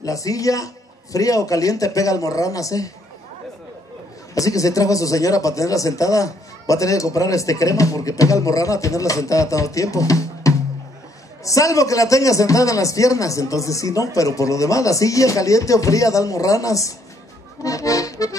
La silla, fría o caliente, pega almorranas, ¿eh? Así que se trajo a su señora para tenerla sentada. Va a tener que comprar este crema porque pega almorrana tenerla sentada todo tiempo. Salvo que la tenga sentada en las piernas, entonces sí, no, pero por lo demás, la silla caliente o fría da almorranas.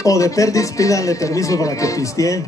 O de perdis, pídanle permiso para que pisteen.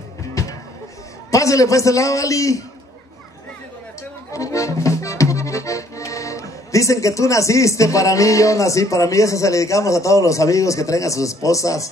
Pásale para este lado, Ali. Dicen que tú naciste para mí, yo nací para mí. Eso se le dedicamos a todos los amigos que traen a sus esposas,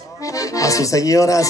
a sus señoras.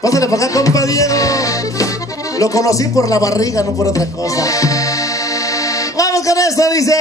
Pásale para acá, compa Diego. Lo conocí por la barriga, no por otra cosa. Vamos con esto, dice.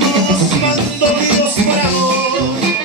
Nos mandó Dios para hoy,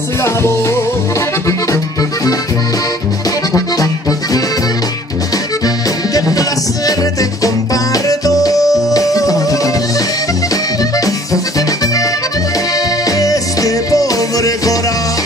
eslabón. Qué placer te comparto. Este pobre corazón.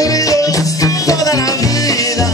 Unidos toda la vida,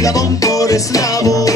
eslabón por eslabón.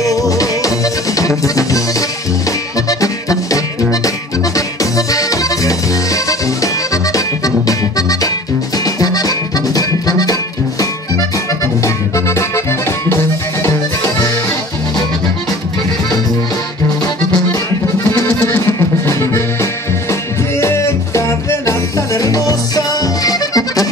Qué cadena tan hermosa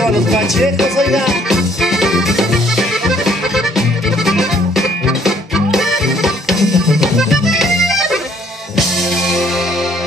a los pachecos, oiga.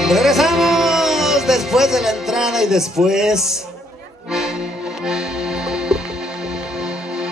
Regresamos después de la entrada y después.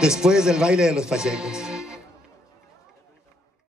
Después del baile de los pachecos.